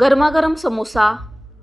गरमागरम समोसा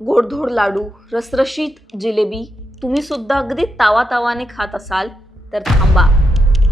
गोडधोड लाडू रसरशीत जिलेबी तुम्ही सुद्धा अगदी तावा तावाने खात असाल तर थांबा.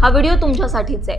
हा व्हिडिओ तुमच्यासाठीच आहे.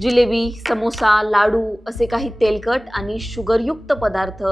जिलेबी समोसा लाडू असे काही तेलकट आणि शुगरयुक्त पदार्थ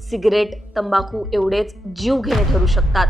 सिगरेट तंबाखू एवढेच जीव घेणे ठरू शकतात.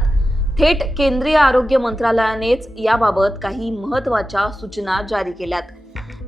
थेट केंद्रीय आरोग्य मंत्रालयानेच याबाबत काही महत्त्वाच्या सूचना जारी केल्यात.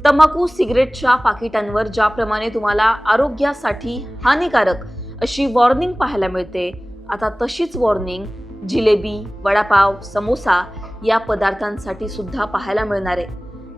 तंबाखू सिगरेटच्या पाकिटांवर ज्याप्रमाणे तुम्हाला आरोग्यासाठी हानिकारक अशी वॉर्निंग पाहायला मिळते. आता तशीच वॉर्निंग जिलेबी वडापाव समोसा या पदार्थांसाठी सुद्धा पाहायला मिळणार आहे.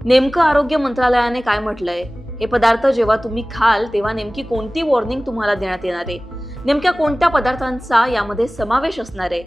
नेमकं आरोग्य मंत्रालयाने काय म्हटलंय? हे पदार्थ जेव्हा तुम्ही खाल तेव्हा नेमकी कोणती वॉर्निंग तुम्हाला देण्यात येणार आहे? नेमक्या कोणत्या पदार्थांचा यामध्ये समावेश असणार आहे?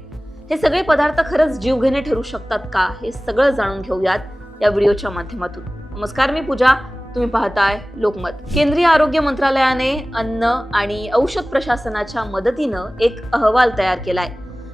हे सगळे पदार्थ खरंच जीवघेणे ठरू शकतात का? हे सगळं जाणून घेऊयात या व्हिडिओच्या माध्यमातून. नमस्कार मी पूजा. तुम्ही पाहताय लोकमत. केंद्रीय आरोग्य मंत्रालयाने अन्न आणि औषध प्रशासनाच्या मदतीनं एक अहवाल तयार केलाय.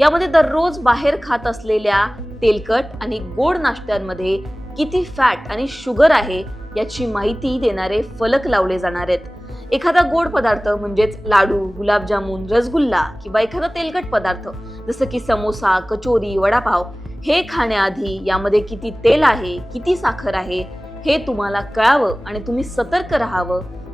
यामध्ये दररोज बाहेर खात असलेल्या तेलकट आणि गोड नाश्त्यांमध्ये किती फॅट आणि शुगर आहे याची माहिती देणारे फलक लावले जाणार आहेत. एखादा गोड पदार्थ म्हणजेच लाडू गुलाबजामुन रसगुल्ला किंवा एखादा तेलकट पदार्थ जसं की समोसा कचोरी वडापाव हे खाण्याआधी यामध्ये किती तेल आहे किती साखर आहे हे तुम्हाला कळावं आणि तुम्ही सतर्क राहावं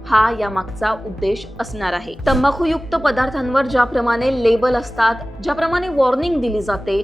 हा या मागचा उद्देश असणार आहे. तंबाखूयुक्त पदार्थांवर ज्याप्रमाणे लेबल असतात ज्याप्रमाणे वॉर्निंग दिली जाते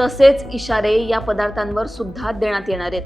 तसेच इशारे या पदार्थांवर सुद्धा देण्यात येणार आहेत.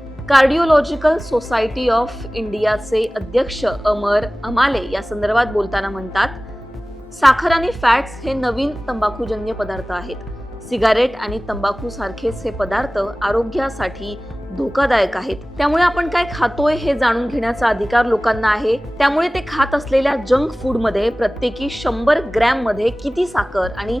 कार्डिओलॉजिकल सोसायटी ऑफ इंडियाचे अध्यक्ष अमर अमाले या संदर्भात बोलताना म्हणतात साखर आणि फॅट्स हे नवीन तंबाखूजन्य पदार्थ आहेत. सिगारेट आणि तंबाखू सारखेच हे पदार्थ आरोग्यासाठी धोकादायक आहेत. त्यामुळे आपण काय खातोय हे जाणून घेण्याचा अधिकार लोकांना आहे. त्यामुळे ते खात असलेल्या जंक फूडमध्ये प्रत्येकी शंभर ग्रॅममध्ये किती साखर आणि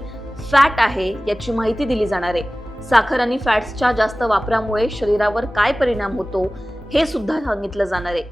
फॅट आहे याची माहिती दिली जाणार आहे. साखर आणि फॅट्सच्या जास्त वापरामुळे शरीरावर काय परिणाम होतो हे सुद्धा सांगितलं जाणार आहे.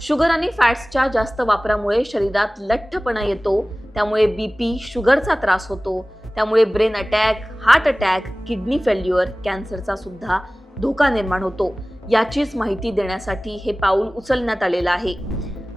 शुगर आणि फॅट्सच्या जास्त वापरामुळे शरीरात लठ्ठपणा येतो. त्यामुळे बीपी शुगरचा त्रास होतो. त्यामुळे brain attack heart attack kidney failure कॅन्सरचा सुद्धा धोका निर्माण होतो. याचीच माहिती देण्यासाठी हे पाऊल उचलण्यात आलेलं आहे.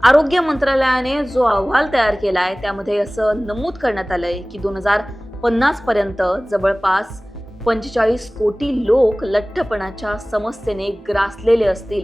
आरोग्य मंत्रालयाने जो अहवाल तयार केला आहे त्यामध्ये असं नमूद करण्यात आलं आहे की दोन हजार पन्नास पर्यंत जवळपास पंचेचाळीस कोटी लोक लठ्ठपणाच्या समस्येने ग्रासलेले असतील.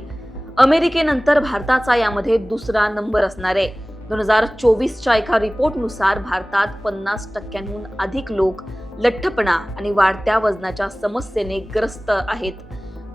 अमेरिकेनंतर भारताचा यामध्ये दुसरा नंबर असणार आहे. दोन हजार चोवीसच्या एका रिपोर्टनुसार भारतात पन्नास टक्क्यांहून अधिक लोक लठ्ठपणा आणि वाढत्या वजनाच्या समस्येने ग्रस्त आहेत.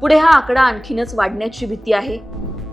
पुढे हा आकडा आणखीनच वाढण्याची भीती आहे.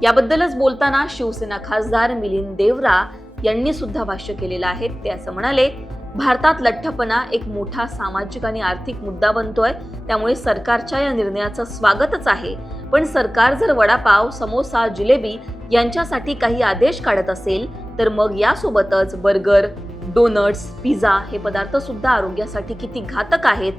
याबद्दलच बोलताना शिवसेना खासदार मिलिंद देवरा यांनी सुद्धा भाष्य केलेलं आहे. ते असं म्हणाले भारतात लठ्ठपणा एक मोठा सामाजिक आणि आर्थिक मुद्दा बनतोय. त्यामुळे सरकारच्या या निर्णयाचं स्वागतच आहे. पण सरकार जर वडापाव समोसा जिलेबी यांच्यासाठी काही आदेश काढत असेल तर मग यासोबतच बर्गर डोनट्स पिझ्झा हे पदार्थ सुद्धा आरोग्यासाठी किती घातक आहेत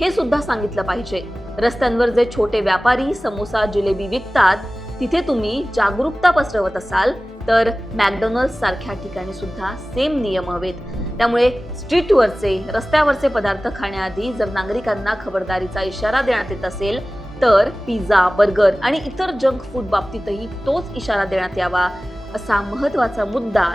हे सुद्धा सांगितलं पाहिजे. रस्त्यांवर जे छोटे व्यापारी समोसा जिलेबी विकतात तिथे तुम्ही जागरूकता पसरवत असाल तर मॅकडॉनल्ड सारख्या ठिकाणी सुद्धा सेम नियम हवेत. त्यामुळे स्ट्रीटवरचे रस्त्यावरचे पदार्थ खाण्याआधी जर नागरिकांना खबरदारीचा इशारा देण्यात येत असेल तर पिझ्झा बर्गर आणि इतर जंक फूड बाबतीतही तोच इशारा देण्यात यावा. असा महत्त्वाचा मुद्दा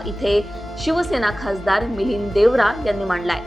इथे शिवसेना खासदार मिलिंद देवरा यांनी मांडलाय.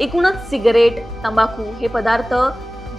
एकूणच सिगरेट तंबाखू हे पदार्थ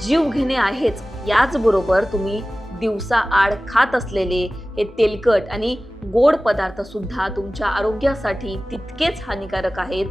जीव घेणे आहेच. याचबरोबर तुम्ही दिवसा आड खात असलेले हे तेलकट आणि गोड पदार्थ सुद्धा तुमच्या आरोग्यासाठी तितकेच हानिकारक आहेत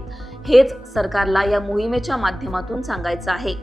हेच सरकारला या मोहिमेच्या माध्यमातून सांगायचं आहे.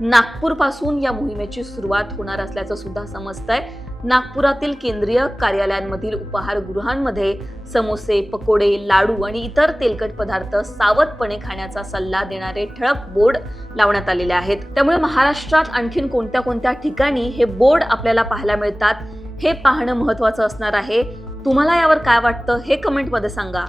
नागपूरपासून या मोहिमेची सुरुवात होणार असल्याचं सुद्धा समजतंय. नागपुरातील केंद्रीय कार्यालयांमधील उपहारगृहांमध्ये समोसे पकोडे लाडू आणि इतर तेलकट पदार्थ सावधपणे खाण्याचा सल्ला देणारे ठळक बोर्ड लावण्यात आलेले आहेत. त्यामुळे महाराष्ट्रात आणखीन कोणत्या कोणत्या ठिकाणी हे बोर्ड आपल्याला पाहायला मिळतात हे पाहणं महत्वाचं असणार आहे. तुम्हाला यावर काय वाटतं हे कमेंटमध्ये सांगा.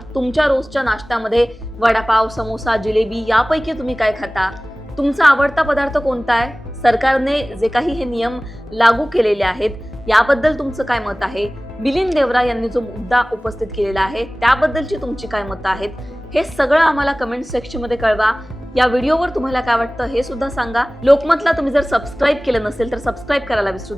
तुमच्या रोजच्या नाश्त्यामध्ये वडापाव समोसा जिलेबी यापैकी तुम्ही काय खाता? तुमचा आवडता पदार्थ कोणता आहे? सरकारने जे काही हे नियम लागू केलेले आहेत याबद्दल तुमचं काय मत आहे? मिलिंद देवरा यांनी जो मुद्दा उपस्थित केलेला आहे त्याबद्दलची तुमची काय मतं आहेत? हे सगळं आम्हाला कमेंट सेक्शनमध्ये कळवा. या व्हिडिओवर तुम्हाला काय वाटतं हे सुद्धा सांगा. लोकमतला तुम्ही जर सबस्क्राईब केलं नसेल तर सबस्क्राईब करायला विसरू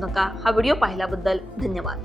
नका. हा व्हिडिओ पाहिल्याबद्दल धन्यवाद.